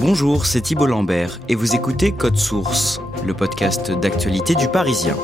Bonjour, c'est Thibault Lambert et vous écoutez Code Source, le podcast d'actualité du Parisien.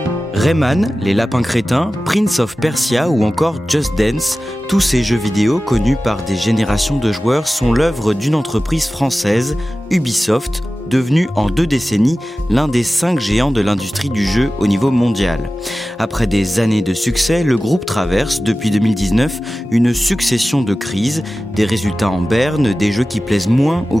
Rayman, Les Lapins Crétins, Prince of Persia ou encore Just Dance, tous ces jeux vidéo connus par des générations de joueurs sont l'œuvre d'une entreprise française, Ubisoft, devenu en deux décennies l'un des cinq géants de l'industrie du jeu au niveau mondial. Après des années de succès, le groupe traverse depuis 2019 une succession de crises, des résultats en berne, des jeux qui plaisent moins au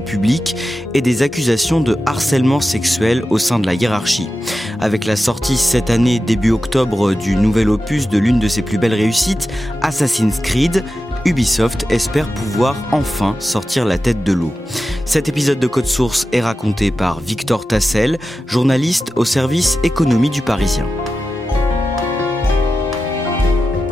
public et des accusations de harcèlement sexuel au sein de la hiérarchie. Avec la sortie cette année début octobre du nouvel opus de l'une de ses plus belles réussites, Assassin's Creed, Ubisoft espère pouvoir enfin sortir la tête de l'eau. Cet épisode de Code Source est raconté par Victor Tassel, journaliste au service économie du Parisien.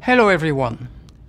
Hello everyone.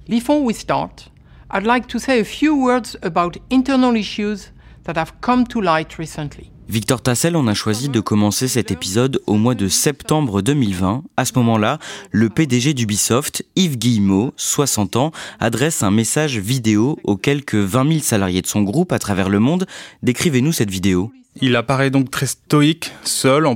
Before we start, I'd like to say a few words about internal issues that have come to light recently. Victor Tassel en a choisi de commencer cet épisode au mois de septembre 2020. À ce moment-là, le PDG d'Ubisoft, Yves Guillemot, 60 ans, adresse un message vidéo aux quelques 20 000 salariés de son groupe à travers le monde. Décrivez-nous cette vidéo. Il apparaît donc très stoïque, seul, en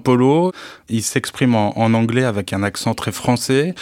polo. Il s'exprime en, anglais avec un accent très français.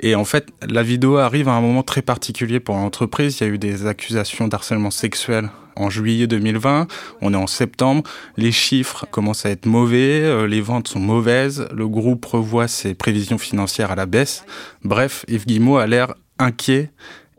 Et en fait, la vidéo arrive à un moment très particulier pour l'entreprise. Il y a eu des accusations d'harcèlement sexuel en juillet 2020. On est en septembre. Les chiffres commencent à être mauvais. euh, Les ventes sont mauvaises. Le groupe revoit ses prévisions financières à la baisse. Bref, Yves Guillemot a l'air inquiet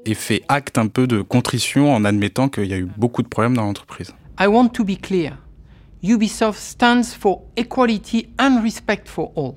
et fait acte un peu de contrition en admettant qu'il y a eu beaucoup de problèmes dans l'entreprise. I want to be clear. Ubisoft stands for equality and respect for all.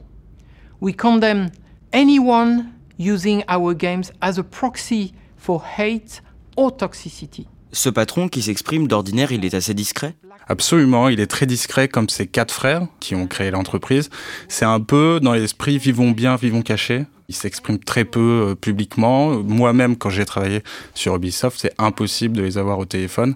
We condemn anyone using our games as a proxy for hate or toxicity. Ce patron qui s'exprime d'ordinaire, il est assez discret? Absolument, il est très discret comme ses quatre frères qui ont créé l'entreprise. C'est un peu dans l'esprit vivons bien, vivons cachés. Il s'exprime très peu euh, publiquement. Moi-même, quand j'ai travaillé sur Ubisoft, c'est impossible de les avoir au téléphone.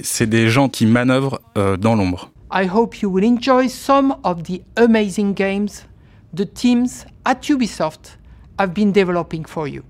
C'est des gens qui manœuvrent euh, dans l'ombre. I hope you will enjoy some of the amazing games the teams at Ubisoft have been developing for you.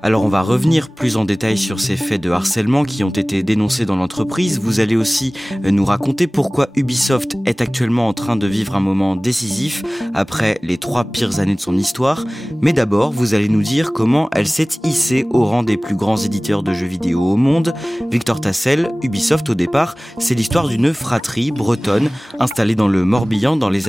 Alors on va revenir plus en détail sur ces faits de harcèlement qui ont été dénoncés dans l'entreprise. Vous allez aussi euh, nous raconter pourquoi Ubisoft est actuellement en train de vivre un moment décisif après les trois pires années de son histoire. Mais d'abord, vous allez nous dire comment elle s'est hissée au rang des plus grands éditeurs de jeux vidéo au monde. Victor Tassel, Ubisoft au départ, c'est l'histoire d'une fratrie bretonne installée dans le Morbihan dans les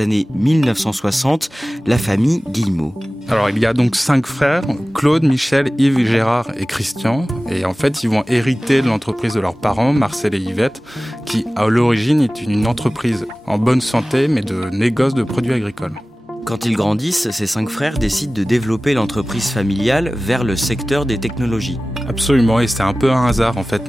années 1960, la famille Guillemot. Alors il y a donc cinq frères, Claude, Michel, Yves, Gérard et Christian. Et en fait, ils vont hériter de l'entreprise de leurs parents, Marcel et Yvette, qui à l'origine est une entreprise en bonne santé, mais de négoce de produits agricoles. Quand ils grandissent, ces cinq frères décident de développer l'entreprise familiale vers le secteur des technologies. Absolument, et c'est un peu un hasard. En fait,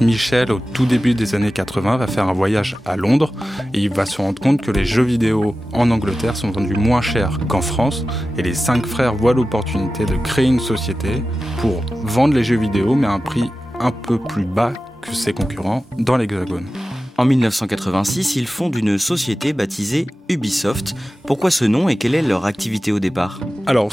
Michel, au tout début des années 80, va faire un voyage à Londres et il va se rendre compte que les jeux vidéo en Angleterre sont vendus moins cher qu'en France. Et les cinq frères voient l'opportunité de créer une société pour vendre les jeux vidéo, mais à un prix un peu plus bas que ses concurrents dans l'Hexagone. En 1986, ils fondent une société baptisée Ubisoft. Pourquoi ce nom et quelle est leur activité au départ? Alors,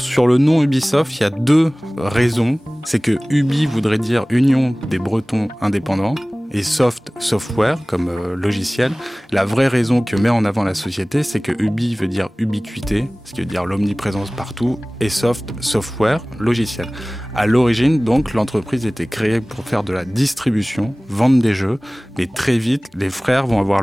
sur le nom Ubisoft, il y a deux raisons. C'est que Ubi voudrait dire Union des Bretons indépendants et soft software comme euh, logiciel. La vraie raison que met en avant la société, c'est que Ubi veut dire ubiquité, ce qui veut dire l'omniprésence partout, et soft software, logiciel. À l'origine, donc, l'entreprise était créée pour faire de la distribution, vendre des jeux, mais très vite, les frères vont avoir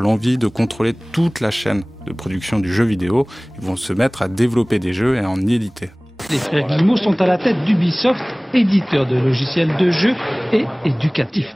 l'envie de contrôler toute la chaîne de production du jeu vidéo. Ils vont se mettre à développer des jeux et à en éditer. Les frères Guillemot sont à la tête d'Ubisoft, éditeur de logiciels de jeux et éducatif.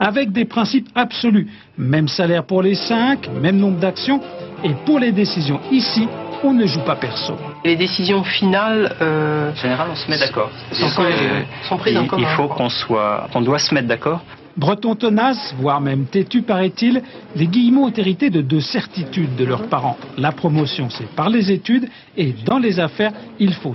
Avec des principes absolus. Même salaire pour les cinq, même nombre d'actions, et pour les décisions ici, on ne joue pas perso. Les décisions finales, euh, en général, on se met d'accord. Sont, prises en commun. Il faut qu'on soit, on doit se mettre d'accord? Breton tenace, voire même têtu paraît-il, les Guillemot ont hérité de deux certitudes de leurs parents. La promotion, c'est par les études, et dans les affaires, il faut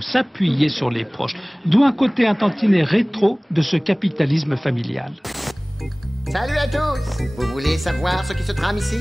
s'appuyer sur les proches. D'où un côté intantiné rétro de ce capitalisme familial. Salut à tous Vous voulez savoir ce qui se trame ici?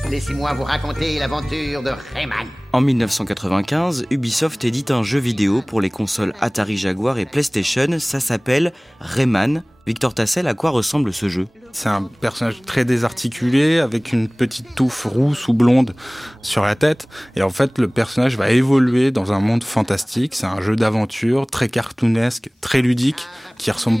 Laissez-moi vous raconter l'aventure de Rayman. En 1995, Ubisoft édite un jeu vidéo pour les consoles Atari Jaguar et PlayStation, ça s'appelle Rayman. Victor Tassel, à quoi ressemble ce jeu? C'est un personnage très désarticulé, avec une petite touffe rousse ou blonde sur la tête. Et en fait, le personnage va évoluer dans un monde fantastique. C'est un jeu d'aventure très cartoonesque, très ludique, qui ressemble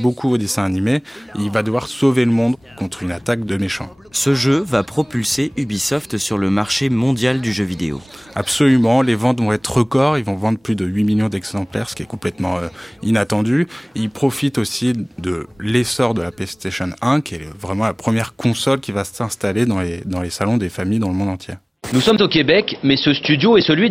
beaucoup au dessin animé. il va devoir sauver le monde contre une attaque de méchants. Ce jeu va propulser Ubisoft sur le marché mondial du jeu vidéo. Absolument, les ventes vont être records, ils vont vendre plus de 8 millions d'exemplaires, ce qui est complètement euh, inattendu. Ils profitent aussi de l'essor de la PlayStation 1, qui est vraiment la première console qui va s'installer dans les, dans les salons des familles dans le monde entier. Nous sommes au Québec, mais ce studio est celui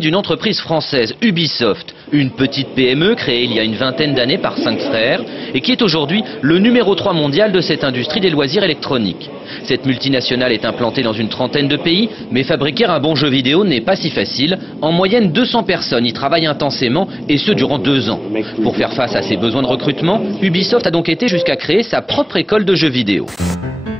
d'une entreprise française, Ubisoft, une petite PME créée il y a une vingtaine d'années par cinq frères et qui est aujourd'hui le numéro 3 mondial de cette industrie des loisirs électroniques. Cette multinationale est implantée dans une trentaine de pays, mais fabriquer un bon jeu vidéo n'est pas si facile. En moyenne, 200 personnes y travaillent intensément et ce durant deux ans. Pour faire face à ces besoins de recrutement, Ubisoft a donc été jusqu'à créer sa propre école de jeux vidéo.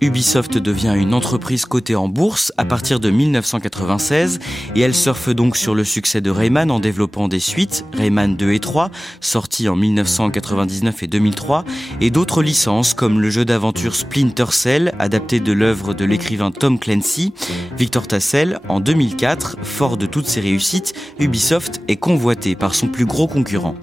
Ubisoft devient une entreprise cotée en bourse à partir de 1996 et elle surfe donc sur le succès de Rayman en développant des suites, Rayman 2 et 3, sortis en 1999 et 2003, et d'autres licences comme le jeu d'aventure Splinter Cell, adapté de l'œuvre de l'écrivain Tom Clancy. Victor Tassel, en 2004, fort de toutes ses réussites, Ubisoft est convoité par son plus gros concurrent.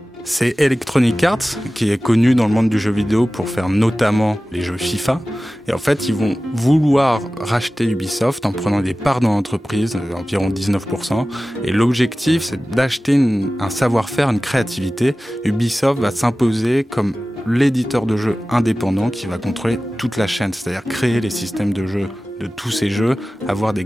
C'est Electronic Arts, qui est connu dans le monde du jeu vidéo pour faire notamment les jeux FIFA. Et en fait, ils vont vouloir racheter Ubisoft en prenant des parts dans l'entreprise, euh, environ 19%. Et l'objectif, c'est d'acheter un savoir-faire, une créativité. Ubisoft va s'imposer comme l'éditeur de jeux indépendant qui va contrôler toute la chaîne, c'est-à-dire créer les systèmes de jeu de tous ces jeux, avoir des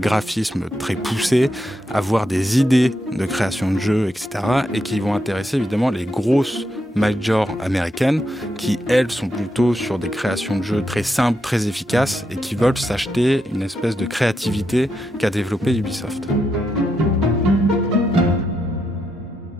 graphismes très poussés, avoir des idées de création de jeux, etc. et qui vont intéresser évidemment les grosses majors américaines qui, elles, sont plutôt sur des créations de jeux très simples, très efficaces et qui veulent s'acheter une espèce de créativité qu'a développé Ubisoft.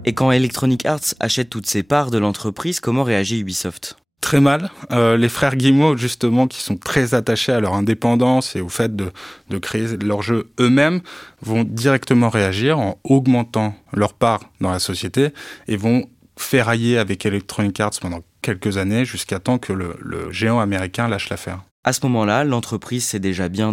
Et quand Electronic Arts achète toutes ses parts de l'entreprise, comment réagit Ubisoft? Très mal. Euh, les frères Guillemot, justement, qui sont très attachés à leur indépendance et au fait de, créer leurs jeux eux-mêmes, vont directement réagir en augmentant leur part dans la société et vont ferrailler avec Electronic Arts pendant quelques années jusqu'à temps que le géant américain lâche l'affaire. À ce moment-là, l'entreprise s'est déjà bien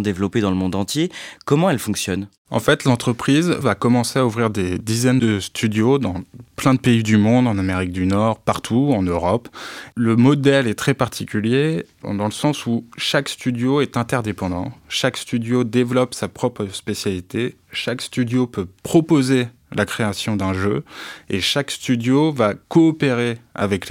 développée dans le monde entier. Comment elle fonctionne? En fait, l'entreprise va commencer à ouvrir des dizaines de studios dans plein de pays du monde, en Amérique du Nord, partout, en Europe. Le modèle est très particulier dans le sens où chaque studio est interdépendant. Chaque studio développe sa propre spécialité. Chaque studio peut proposer la création d'un jeu et chaque studio va coopérer avec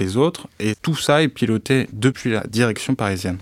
les autres et tout ça est piloté depuis la direction parisienne.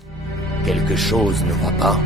Quelque chose ne va pas.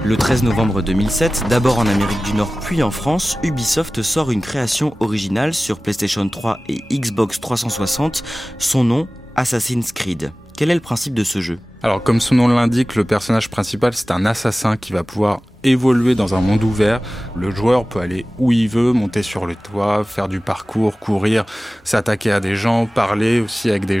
Le 13 novembre 2007, d'abord en Amérique du Nord puis en France, Ubisoft sort une création originale sur PlayStation 3 et Xbox 360, son nom Assassin's Creed. Quel est le principe de ce jeu? Alors comme son nom l'indique, le personnage principal c'est un assassin qui va pouvoir évoluer dans un monde ouvert. Le joueur peut aller où il veut, monter sur le toit, faire du parcours, courir, s'attaquer à des gens, parler aussi avec des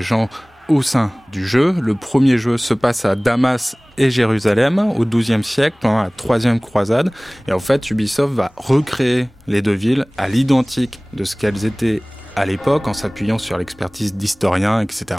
gens au sein du jeu. Le premier jeu se passe à Damas et Jérusalem au XIIe siècle pendant la troisième croisade. Et en fait, Ubisoft va recréer les deux villes à l'identique de ce qu'elles étaient à l'époque en s'appuyant sur l'expertise d'historiens, etc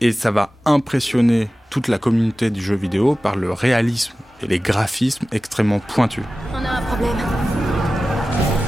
et ça va impressionner toute la communauté du jeu vidéo par le réalisme et les graphismes extrêmement pointus. On a un problème.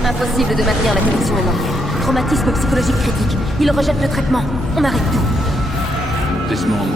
Impossible de maintenir la connexion mémorielle. Traumatisme psychologique critique. Il rejette le traitement. On arrête tout. Desmond,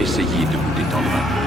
essayez de vous détendre un peu.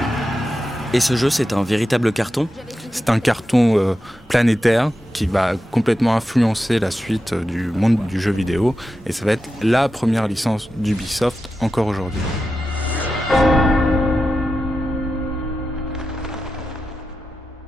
Et ce jeu, c'est un véritable carton? C'est un carton euh, planétaire qui va complètement influencer la suite euh, du monde du jeu vidéo et ça va être la première licence d'Ubisoft encore aujourd'hui.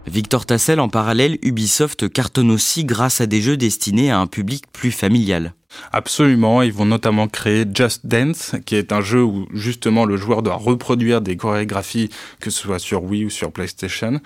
Victor Tassel, en parallèle, Ubisoft cartonne aussi grâce à des jeux destinés à un public plus familial. Absolument, ils vont notamment créer Just Dance, qui est un jeu où justement le joueur doit reproduire des chorégraphies, que ce soit sur Wii ou sur PlayStation.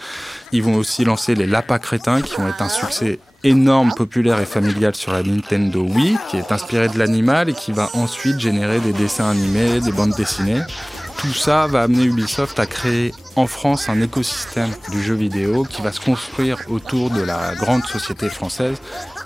Ils vont aussi lancer les Lapins Crétins, qui vont être un succès énorme, populaire et familial sur la Nintendo Wii, qui est inspiré de l'animal et qui va ensuite générer des dessins animés, des bandes dessinées. Tout ça va amener Ubisoft à créer en France un écosystème du jeu vidéo qui va se construire autour de la grande société française.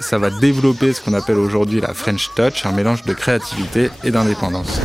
Ça va développer ce qu'on appelle aujourd'hui la French Touch, un mélange de créativité et d'indépendance.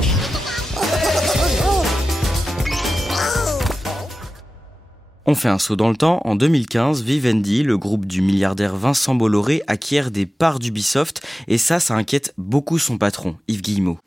On fait un saut dans le temps. En 2015, Vivendi, le groupe du milliardaire Vincent Bolloré, acquiert des parts d'Ubisoft et ça, ça inquiète beaucoup son patron, Yves Guillemot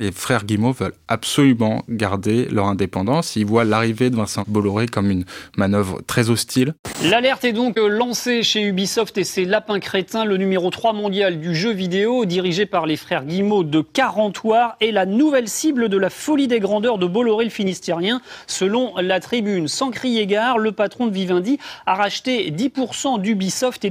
les frères Guimau veulent absolument garder leur indépendance. Ils voient l'arrivée de Vincent Bolloré comme une manœuvre très hostile. L'alerte est donc lancée chez Ubisoft et ses lapins crétins, le numéro 3 mondial du jeu vidéo, dirigé par les frères Guimau de Carentoire, est la nouvelle cible de la folie des grandeurs de Bolloré le Finistérien. Selon la tribune, sans crier gare, le patron de Vivendi a racheté 10% d'Ubisoft et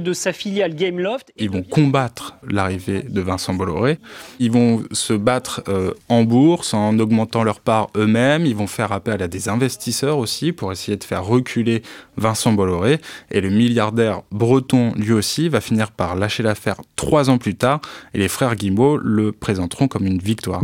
de sa filiale Gameloft. Ils vont combattre l'arrivée de Vincent Bolloré. Ils vont se battre euh, en bourse en augmentant leur part eux-mêmes. Ils vont faire appel à des investisseurs aussi pour essayer de faire reculer Vincent Bolloré. Et le milliardaire breton, lui aussi, va finir par lâcher l'affaire trois ans plus tard. Et les frères Guimbaud le présenteront comme une victoire.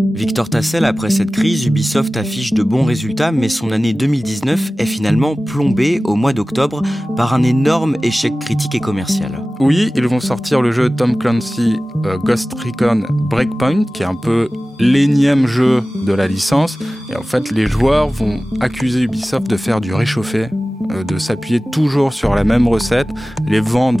Victor Tassel, après cette crise, Ubisoft affiche de bons résultats, mais son année 2019 est finalement plombée au mois d'octobre par un énorme échec critique et commercial. Oui, ils vont sortir le jeu Tom Clancy euh, Ghost Recon Breakpoint, qui est un peu l'énième jeu de la licence. Et en fait, les joueurs vont accuser Ubisoft de faire du réchauffé, euh, de s'appuyer toujours sur la même recette. Les ventes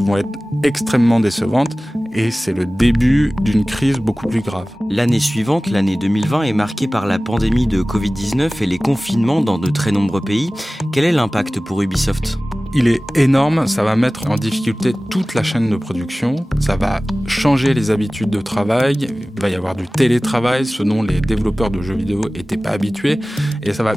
vont être extrêmement décevantes et c'est le début d'une crise beaucoup plus grave. L'année suivante, l'année 2020, est marquée par la pandémie de Covid-19 et les confinements dans de très nombreux pays. Quel est l'impact pour Ubisoft? Il est énorme, ça va mettre en difficulté toute la chaîne de production, ça va changer les habitudes de travail, il va y avoir du télétravail, ce dont les développeurs de jeux vidéo n'étaient pas habitués, et ça va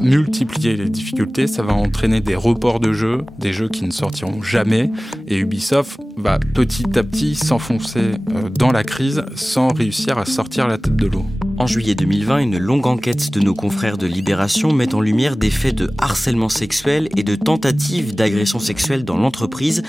multiplier les difficultés, ça va entraîner des reports de jeux, des jeux qui ne sortiront jamais, et Ubisoft va petit à petit s'enfoncer euh, dans la crise sans réussir à sortir la tête de l'eau. En juillet 2020, une longue enquête de nos confrères de Libération met en lumière des faits de harcèlement sexuel et de tentatives d'agression sexuelle dans l'entreprise.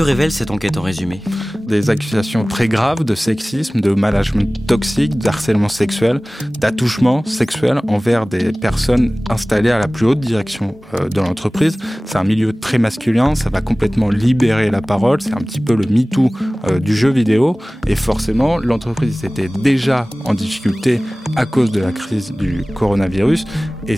Révèle cette enquête en résumé Des accusations très graves de sexisme, de management toxique, d'harcèlement sexuel, d'attouchement sexuel envers des personnes installées à la plus haute direction euh, de l'entreprise. C'est un milieu très masculin, ça va complètement libérer la parole, c'est un petit peu le MeToo euh, du jeu vidéo et forcément l'entreprise était déjà en difficulté à cause de la crise du coronavirus et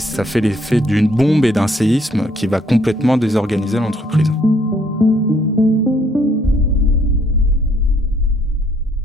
ça fait l'effet d'une bombe et d'un séisme qui va complètement désorganiser l'entreprise.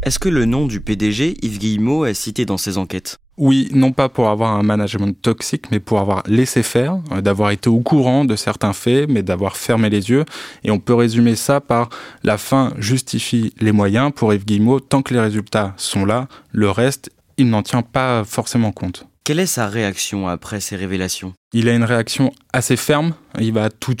Est-ce que le nom du PDG, Yves Guillemot, est cité dans ces enquêtes? Oui, non pas pour avoir un management toxique, mais pour avoir laissé faire, euh, d'avoir été au courant de certains faits, mais d'avoir fermé les yeux. Et on peut résumer ça par la fin justifie les moyens. Pour Yves Guillemot, tant que les résultats sont là, le reste il n'en tient pas forcément compte. Quelle est sa réaction après ces révélations? Il a une réaction assez ferme. Il va tout de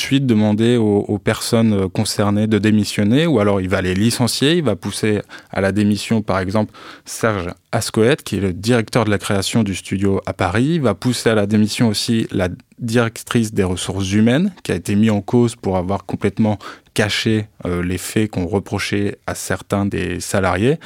suite demander aux, personnes concernées de démissionner ou alors il va les licencier. Il va pousser à la démission, par exemple, Serge Ascoët, qui est le directeur de la création du studio à Paris. Il va pousser à la démission aussi la directrice des ressources humaines, qui a été mise en cause pour avoir complètement caché euh, les faits qu'on reprochait à certains des salariés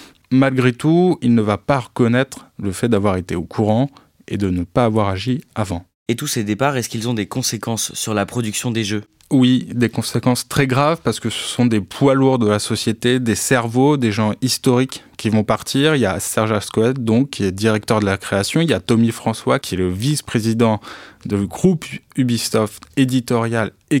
malgré tout, il ne va pas reconnaître le fait d'avoir été au courant et de ne pas avoir agi avant. Et tous ces départs, est-ce qu'ils ont des conséquences sur la production des jeux? Oui, des conséquences très graves parce que ce sont des poids lourds de la société, des cerveaux, des gens historiques qui vont partir. Il y a Serge Ascoët, donc, qui est directeur de la création. Il y a Tommy François, qui est le vice-président du groupe Ubisoft éditorial et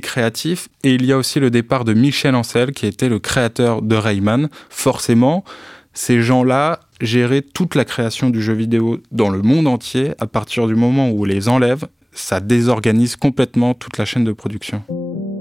créatif. Et il y a aussi le départ de Michel Ancel, qui était le créateur de Rayman. Forcément, ces gens-là géraient toute la création du jeu vidéo dans le monde entier. À partir du moment où on les enlève, ça désorganise complètement toute la chaîne de production.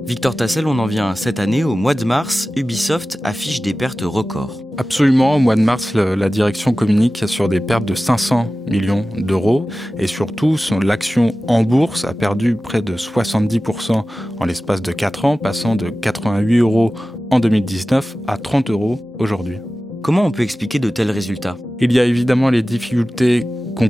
Victor Tassel, on en vient cette année, au mois de mars, Ubisoft affiche des pertes records. Absolument, au mois de mars, la direction communique sur des pertes de 500 millions d'euros et surtout, l'action en bourse a perdu près de 70% en l'espace de 4 ans, passant de 88 euros en 2019 à 30 euros aujourd'hui. Comment on peut expliquer de tels résultats? Il y a évidemment les difficultés qu'ont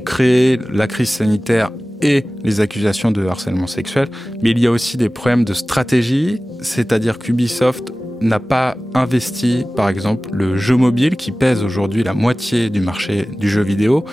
créées la crise sanitaire et les accusations de harcèlement sexuel, mais il y a aussi des problèmes de stratégie, c'est-à-dire qu'Ubisoft n'a pas investi, par exemple, le jeu mobile qui pèse aujourd'hui la moitié du marché du jeu vidéo.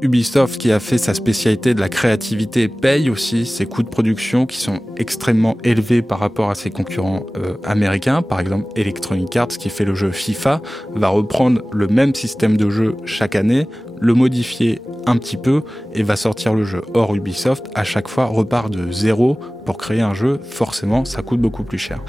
Ubisoft, qui a fait sa spécialité de la créativité, paye aussi ses coûts de production qui sont extrêmement élevés par rapport à ses concurrents euh, américains. Par exemple, Electronic Arts, qui fait le jeu FIFA, va reprendre le même système de jeu chaque année le modifier un petit peu et va sortir le jeu. Or Ubisoft, à chaque fois, repart de zéro pour créer un jeu. Forcément, ça coûte beaucoup plus cher.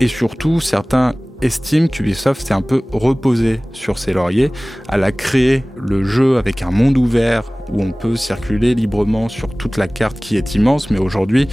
Et surtout, certains estiment qu'Ubisoft s'est un peu reposé sur ses lauriers. Elle a créé le jeu avec un monde ouvert où on peut circuler librement sur toute la carte qui est immense, mais aujourd'hui,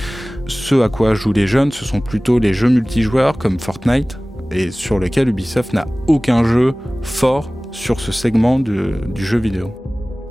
ce à quoi jouent les jeunes, ce sont plutôt les jeux multijoueurs comme Fortnite, et sur lesquels Ubisoft n'a aucun jeu fort sur ce segment du jeu vidéo.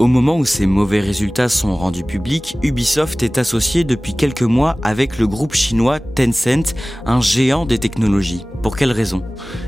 Au moment où ces mauvais résultats sont rendus publics, Ubisoft est associé depuis quelques mois avec le groupe chinois Tencent, un géant des technologies. Pour quelles raisons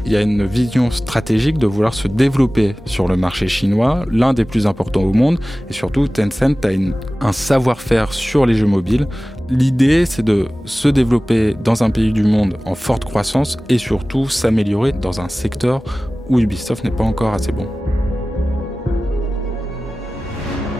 Il y a une vision stratégique de vouloir se développer sur le marché chinois, l'un des plus importants au monde, et surtout Tencent a un savoir-faire sur les jeux mobiles. L'idée, c'est de se développer dans un pays du monde en forte croissance et surtout s'améliorer dans un secteur où Ubisoft n'est pas encore assez bon.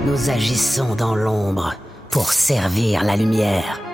Nous agissons dans l'ombre pour servir la lumière.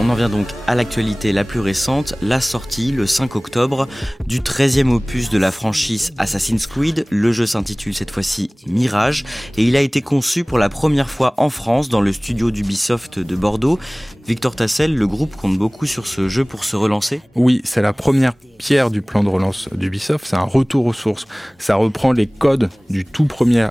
On en vient donc à l'actualité la plus récente, la sortie le 5 octobre du 13e opus de la franchise Assassin's Creed. Le jeu s'intitule cette fois-ci Mirage et il a été conçu pour la première fois en France dans le studio d'Ubisoft de Bordeaux. Victor Tassel, le groupe compte beaucoup sur ce jeu pour se relancer Oui, c'est la première pierre du plan de relance d'Ubisoft, c'est un retour aux sources. Ça reprend les codes du tout premier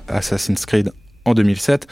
Assassin's Creed en 2007.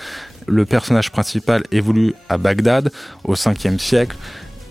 Le personnage principal évolue à Bagdad au 5e siècle.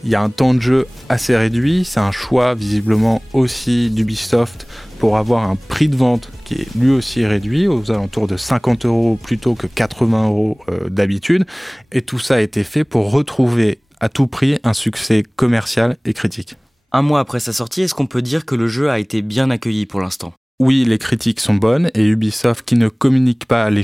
Il y a un temps de jeu assez réduit, c'est un choix visiblement aussi d'Ubisoft pour avoir un prix de vente qui est lui aussi réduit, aux alentours de 50 euros plutôt que 80 euros euh, d'habitude. Et tout ça a été fait pour retrouver à tout prix un succès commercial et critique. Un mois après sa sortie, est-ce qu'on peut dire que le jeu a été bien accueilli pour l'instant? Oui, les critiques sont bonnes et Ubisoft, qui ne communique pas les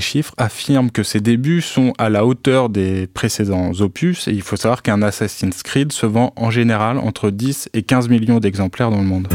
chiffres, affirme que ses débuts sont à la hauteur des précédents opus et il faut savoir qu'un Assassin's Creed se vend en général entre 10 et 15 millions d'exemplaires dans le monde.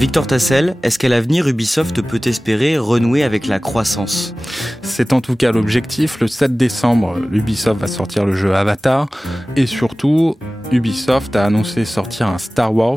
Victor Tassel, est-ce qu'à l'avenir Ubisoft peut espérer renouer avec la croissance? C'est en tout cas l'objectif. Le 7 décembre, Ubisoft va sortir le jeu Avatar et surtout, Ubisoft a annoncé sortir un Star Wars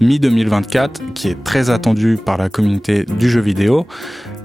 mi-2024 qui est très attendu par la communauté du jeu vidéo.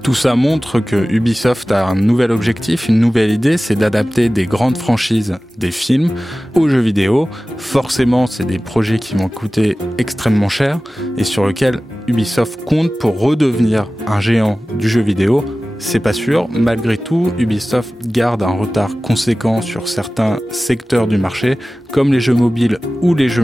Tout ça montre que Ubisoft a un nouvel objectif, une nouvelle idée, c'est d'adapter des grandes franchises des films aux jeux vidéo. Forcément, c'est des projets qui vont coûter extrêmement cher et sur lesquels Ubisoft compte pour redevenir un géant du jeu vidéo c'est pas sûr. Malgré tout, Ubisoft garde un retard conséquent sur certains secteurs du marché, comme les jeux mobiles ou les jeux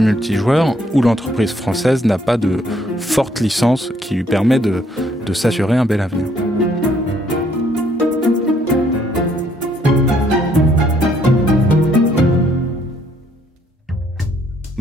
multijoueurs, où l'entreprise française n'a pas de forte licence qui lui permet de, de s'assurer un bel avenir.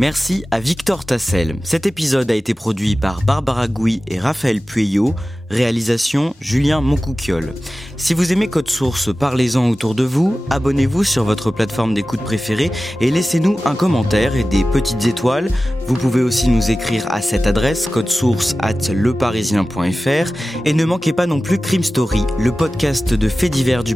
Merci à Victor Tassel. Cet épisode a été produit par Barbara Gouy et Raphaël Pueyo. Réalisation Julien Moncouquiole. Si vous aimez Code Source, parlez-en autour de vous, abonnez-vous sur votre plateforme d'écoute préférée et laissez-nous un commentaire et des petites étoiles. Vous pouvez aussi nous écrire à cette adresse codesource at leparisien.fr et ne manquez pas non plus Crime Story, le podcast de faits divers du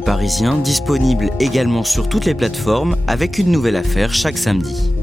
Parisien, disponible également sur toutes les plateformes avec une nouvelle affaire chaque samedi.